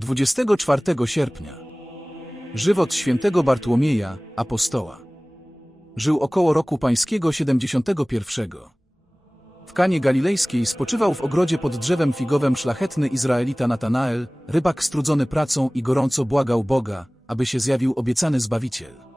24 sierpnia. Żywot świętego Bartłomieja, apostoła. Żył około roku pańskiego 71. W Kanie Galilejskiej spoczywał w ogrodzie pod drzewem figowym szlachetny Izraelita Natanael, rybak strudzony pracą i gorąco błagał Boga, aby się zjawił obiecany Zbawiciel.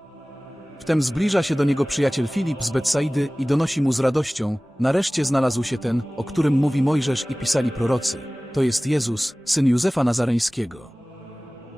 Wtem zbliża się do niego przyjaciel Filip z Betsaidy i donosi mu z radością, nareszcie znalazł się ten, o którym mówi Mojżesz i pisali prorocy. To jest Jezus, syn Józefa Nazareńskiego.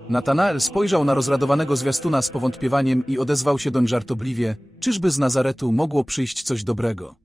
Natanael spojrzał na rozradowanego zwiastuna z powątpiewaniem i odezwał się doń żartobliwie, czyżby z Nazaretu mogło przyjść coś dobrego.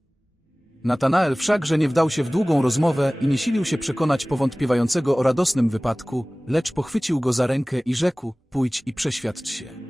Natanael wszakże nie wdał się w długą rozmowę i nie silił się przekonać powątpiewającego o radosnym wypadku, lecz pochwycił go za rękę i rzekł, pójdź i przeświadcz się.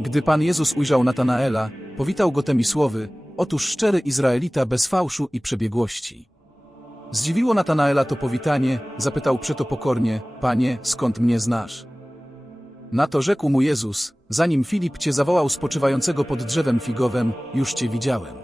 Gdy Pan Jezus ujrzał Natanaela, powitał go temi słowy, otóż szczery Izraelita bez fałszu i przebiegłości. Zdziwiło Natanaela to powitanie, zapytał przeto pokornie, Panie, skąd mnie znasz? Na to rzekł mu Jezus, zanim Filip cię zawołał spoczywającego pod drzewem figowym, już cię widziałem.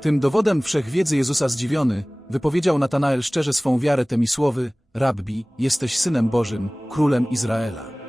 Tym dowodem wszechwiedzy Jezusa zdziwiony, wypowiedział Natanael szczerze swą wiarę temi słowy, Rabbi, jesteś Synem Bożym, Królem Izraela.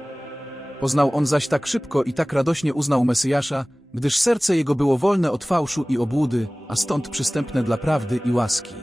Poznał on zaś tak szybko i tak radośnie uznał Mesjasza, gdyż serce jego było wolne od fałszu i obłudy, a stąd przystępne dla prawdy i łaski.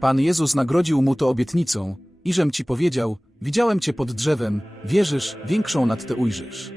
Pan Jezus nagrodził mu to obietnicą, iżem ci powiedział, widziałem cię pod drzewem, wierzysz, większą nad te ujrzysz.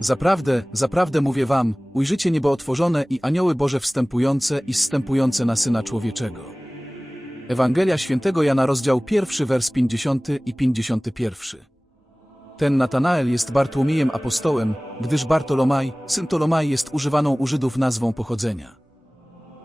Zaprawdę, zaprawdę mówię wam, ujrzycie niebo otworzone i anioły Boże wstępujące i zstępujące na Syna Człowieczego. Ewangelia Świętego Jana rozdział pierwszy wers 50 i 51. Ten Natanael jest Bartłomiejem apostołem, gdyż Bartolomaj, syn Tolomaj jest używaną u Żydów nazwą pochodzenia.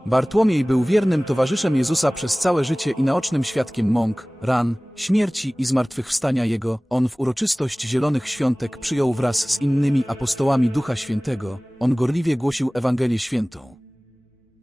Bartłomiej był wiernym towarzyszem Jezusa przez całe życie i naocznym świadkiem mąk, ran, śmierci i zmartwychwstania Jego. On w uroczystość Zielonych Świątek przyjął wraz z innymi apostołami Ducha Świętego, on gorliwie głosił Ewangelię Świętą.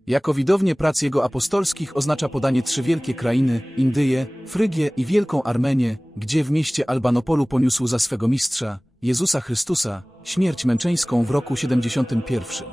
Jako widownię prac jego apostolskich oznacza podanie trzy wielkie krainy, Indyję, Frygię i Wielką Armenię, gdzie w mieście Albanopolu poniósł za swego mistrza, Jezusa Chrystusa, śmierć męczeńską w roku 71.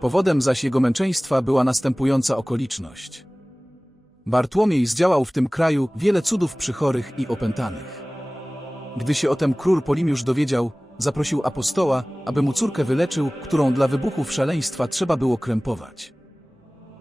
Powodem zaś jego męczeństwa była następująca okoliczność. Bartłomiej zdziałał w tym kraju wiele cudów przy chorych i opętanych. Gdy się o tem król Polimiusz dowiedział, zaprosił apostoła, aby mu córkę wyleczył, którą dla wybuchów szaleństwa trzeba było krępować.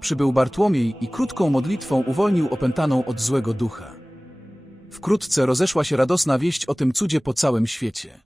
Przybył Bartłomiej i krótką modlitwą uwolnił opętaną od złego ducha. Wkrótce rozeszła się radosna wieść o tym cudzie po całym świecie.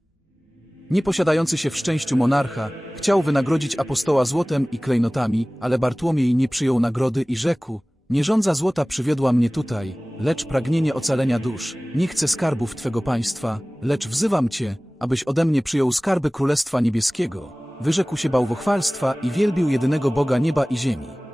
Nieposiadający się w szczęściu monarcha, chciał wynagrodzić apostoła złotem i klejnotami, ale Bartłomiej nie przyjął nagrody i rzekł, nie żądza złota przywiodła mnie tutaj, lecz pragnienie ocalenia dusz. Nie chcę skarbów Twego państwa, lecz wzywam Cię, abyś ode mnie przyjął skarby Królestwa Niebieskiego. Wyrzekł się bałwochwalstwa i wielbił jedynego Boga nieba i ziemi.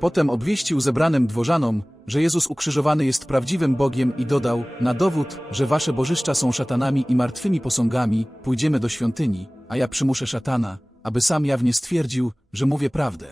Potem obwieścił zebranym dworzanom, że Jezus ukrzyżowany jest prawdziwym Bogiem i dodał, na dowód, że wasze bożyszcza są szatanami i martwymi posągami, pójdziemy do świątyni, a ja przymuszę szatana, aby sam jawnie stwierdził, że mówię prawdę.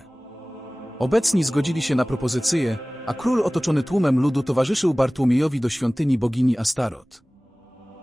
Obecni zgodzili się na propozycję, a król otoczony tłumem ludu towarzyszył Bartłomiejowi do świątyni bogini Astarot.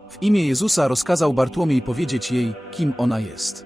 W imię Jezusa rozkazał Bartłomiej powiedzieć jej, kim ona jest.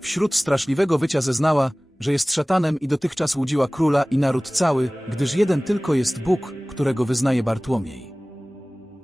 Wśród straszliwego wycia zeznała, że jest szatanem i dotychczas łudziła króla i naród cały, gdyż jeden tylko jest Bóg, którego wyznaje Bartłomiej.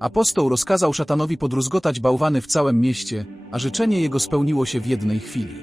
Apostoł rozkazał szatanowi podruzgotać bałwany w całym mieście, a życzenie jego spełniło się w jednej chwili.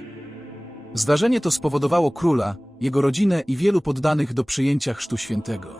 Zdarzenie to spowodowało króla, jego rodzinę i wielu poddanych do przyjęcia chrztu świętego.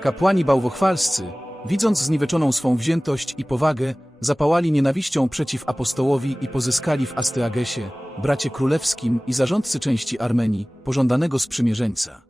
Kapłani bałwochwalscy, widząc zniweczoną swą wziętość i powagę, zapałali nienawiścią przeciw apostołowi i pozyskali w Astyagesie, bracie królewskim i zarządcy części Armenii, pożądanego sprzymierzeńca.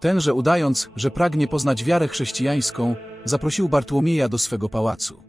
Tenże udając, że pragnie poznać wiarę chrześcijańską, zaprosił Bartłomieja do swego pałacu.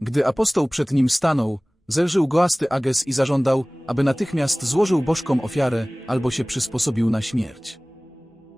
Gdy apostoł przed nim stanął, zelżył go Astyages i zażądał, aby natychmiast złożył bożkom ofiarę albo się przysposobił na śmierć.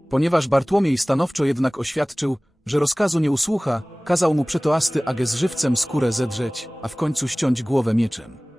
Ponieważ Bartłomiej stanowczo jednak oświadczył, że rozkazu nie usłucha, kazał mu przeto Astyages żywcem skórę zedrzeć, a w końcu ściąć głowę mieczem.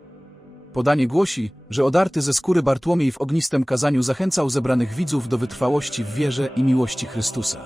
Podanie głosi, że odarty ze skóry Bartłomiej w ognistym kazaniu zachęcał zebranych widzów do wytrwałości w wierze i miłości Chrystusa.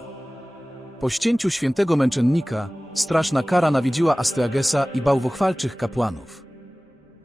Po ścięciu świętego męczennika, straszna kara nawiedziła Astyagesa i bałwochwalczych kapłanów.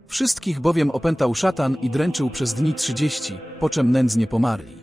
Wszystkich bowiem opętał szatan i dręczył przez dni trzydzieści, po czym nędznie pomarli.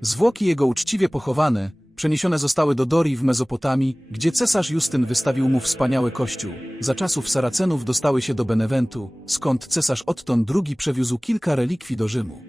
Zwłoki jego uczciwie pochowane, przeniesione zostały do Dori w Mezopotamii, gdzie cesarz Justyn wystawił mu wspaniały kościół. Za czasów Saracenów dostały się do Benewentu, skąd cesarz Otton II przewiózł kilka relikwii do Rzymu.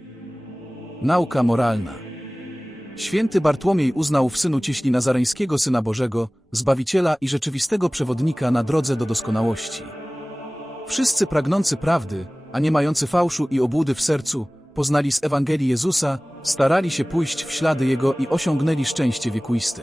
Nauka moralna Święty Bartłomiej uznał w synu cieśli nazareńskiego Syna Bożego, Zbawiciela i rzeczywistego przewodnika na drodze do doskonałości. Wszyscy pragnący prawdy, a nie mający fałszu i obłudy w sercu, poznali z Ewangelii Jezusa, starali się pójść w ślady Jego i osiągnęli szczęście wiekuiste.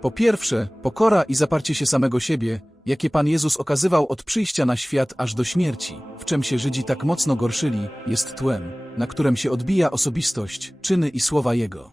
Po pierwsze, pokora i zaparcie się samego siebie, jakie Pan Jezus okazywał od przyjścia na świat aż do śmierci, w czym się Żydzi tak mocno gorszyli, jest tłem, na którym się odbija osobistość, czyny i słowa Jego.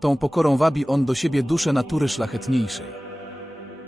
Tą pokorą wabi On do siebie duszę natury szlachetniejszej.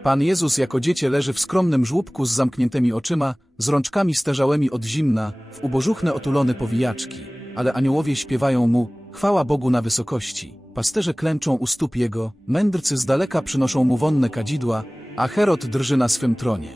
Pan Jezus jako dziecię leży w skromnym żłóbku z zamkniętymi oczyma, z rączkami stężałymi od zimna, w ubożuchne otulone powijaczki, ale aniołowie śpiewają mu, chwała Bogu na wysokości, pasterze klęczą u stóp Jego, mędrcy z daleka przynoszą mu wonne kadzidła, a Herod drży na swym tronie.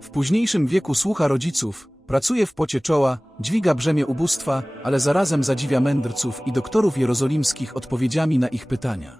W późniejszym wieku słucha rodziców, pracuje w pocie czoła, dźwiga brzemię ubóstwa, ale zarazem zadziwia mędrców i doktorów jerozolimskich odpowiedziami na ich pytania.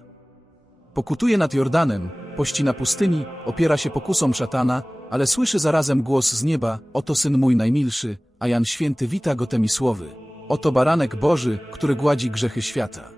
Pokutuje nad Jordanem, pości na pustyni, opiera się pokusom szatana, ale słyszy zarazem głos z nieba, oto Syn mój najmilszy, a Jan Święty wita go temi słowy. Oto baranek Boży, który gładzi grzechy świata.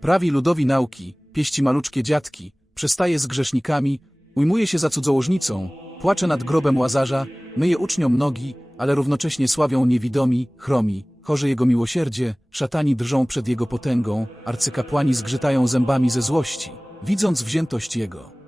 Prawi ludowi nauki, pieści maluczkie dziatki, przestaje z grzesznikami, ujmuje się za cudzołożnicą, płacze nad grobem Łazarza, myje uczniom nogi, ale równocześnie sławią niewidomi, chromi, chorzy jego miłosierdzie, szatani drżą przed jego potęgą, arcykapłani zgrzytają zębami ze złości, widząc wziętość jego.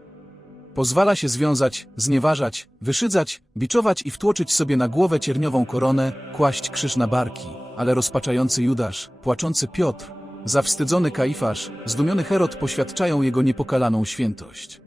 Pozwala się związać, znieważać, wyszydzać, biczować i wtłoczyć sobie na głowę cierniową koronę, kłaść krzyż na barki, ale rozpaczający Judasz, płaczący Piotr, zawstydzony Kaifasz, zdumiony Herod poświadczają jego niepokalaną świętość.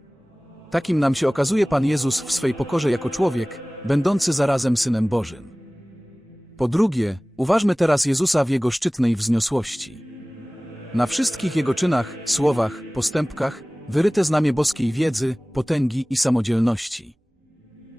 Takim nam się okazuje Pan Jezus w swej pokorze jako człowiek, będący zarazem Synem Bożym. Po drugie, uważmy teraz Jezusa w Jego szczytnej wzniosłości. Na wszystkich Jego czynach, słowach, postępkach wyryte znamie boskiej wiedzy, potęgi i samodzielności.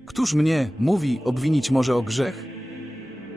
Któż mnie, mówi, obwinić może o grzech?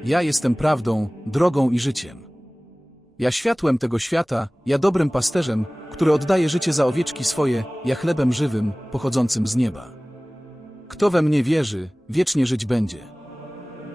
Ja jestem prawdą, drogą i życiem. Ja światłem tego świata, ja dobrym pasterzem, który oddaje życie za owieczki swoje, ja chlebem żywym, pochodzącym z nieba. Kto we mnie wierzy, wiecznie żyć będzie.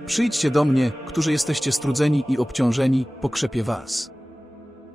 Przyjdźcie do mnie, którzy jesteście strudzeni i obciążeni, pokrzepię was.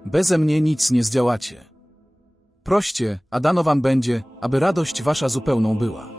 Beze mnie nic nie zdziałacie. Proście, a dano wam będzie, aby radość wasza zupełną była.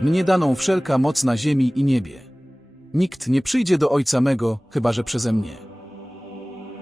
Mnie daną wszelka moc na ziemi i niebie. Nikt nie przyjdzie do Ojca mego, chyba że przeze mnie.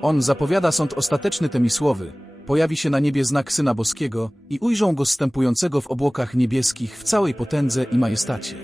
On zapowiada sąd ostateczny temi słowy, pojawi się na niebie znak Syna Boskiego i ujrzą go zstępującego w obłokach niebieskich w całej potędze i majestacie.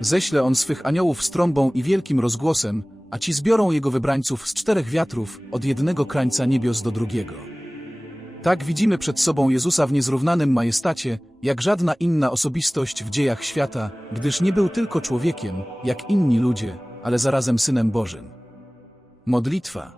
Ześle on swych aniołów z trąbą i wielkim rozgłosem, a ci zbiorą jego wybrańców z czterech wiatrów, od jednego krańca niebios do drugiego. Tak widzimy przed sobą Jezusa w niezrównanym majestacie, jak żadna inna osobistość w dziejach świata, gdyż nie był tylko człowiekiem, jak inni ludzie, ale zarazem Synem Bożym. Modlitwa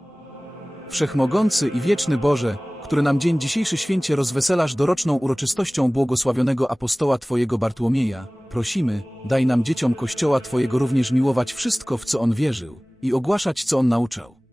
Wszechmogący i wieczny Boże, który nam dzień dzisiejszy święcie rozweselasz doroczną uroczystością błogosławionego apostoła Twojego Bartłomieja, prosimy, daj nam dzieciom Kościoła Twojego również miłować wszystko, w co on wierzył i ogłaszać, co on nauczał.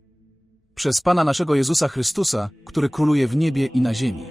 Przez Pana naszego Jezusa Chrystusa, który króluje w niebie i na ziemi.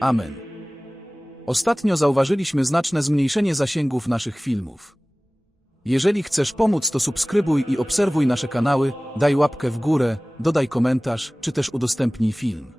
Amen. Ostatnio zauważyliśmy znaczne zmniejszenie zasięgów naszych filmów. Jeżeli chcesz pomóc, to subskrybuj i obserwuj nasze kanały, daj łapkę w górę, dodaj komentarz, czy też udostępnij film.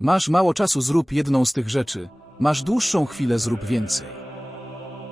Masz mało czasu, zrób jedną z tych rzeczy. Masz dłuższą chwilę, zrób więcej.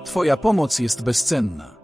Twoja pomoc jest bezcenna.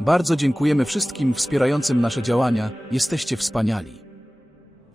Bardzo dziękujemy wszystkim wspierającym nasze działania, jesteście wspaniali.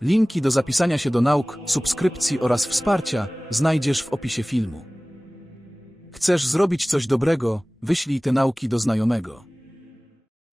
Linki do zapisania się do nauk, subskrypcji oraz wsparcia znajdziesz w opisie filmu. Chcesz zrobić coś dobrego, wyślij te nauki do znajomego.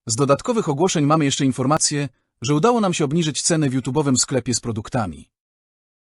Z dodatkowych ogłoszeń mamy jeszcze informację, że udało nam się obniżyć ceny w YouTube'owym sklepie z produktami.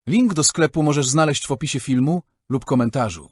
Link do sklepu możesz znaleźć w opisie filmu lub komentarzu.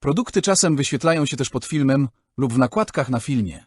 Produkty czasem wyświetlają się też pod filmem lub w nakładkach na filmie.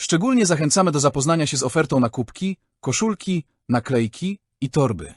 Szczególnie zachęcamy do zapoznania się z ofertą na kubki, koszulki, naklejki i torby.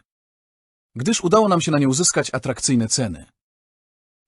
Gdyż udało nam się na nie uzyskać atrakcyjne ceny.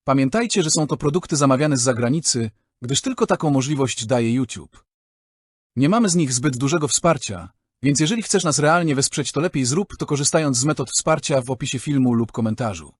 Pamiętajcie, że są to produkty zamawiane z zagranicy, gdyż tylko taką możliwość daje YouTube. Nie mamy z nich zbyt dużego wsparcia, więc jeżeli chcesz nas realnie wesprzeć, to lepiej zrób to korzystając z metod wsparcia w opisie filmu lub komentarzu.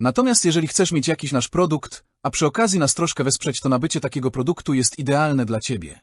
Natomiast jeżeli chcesz mieć jakiś nasz produkt, a przy okazji nas troszkę wesprzeć, to nabycie takiego produktu jest idealne dla Ciebie.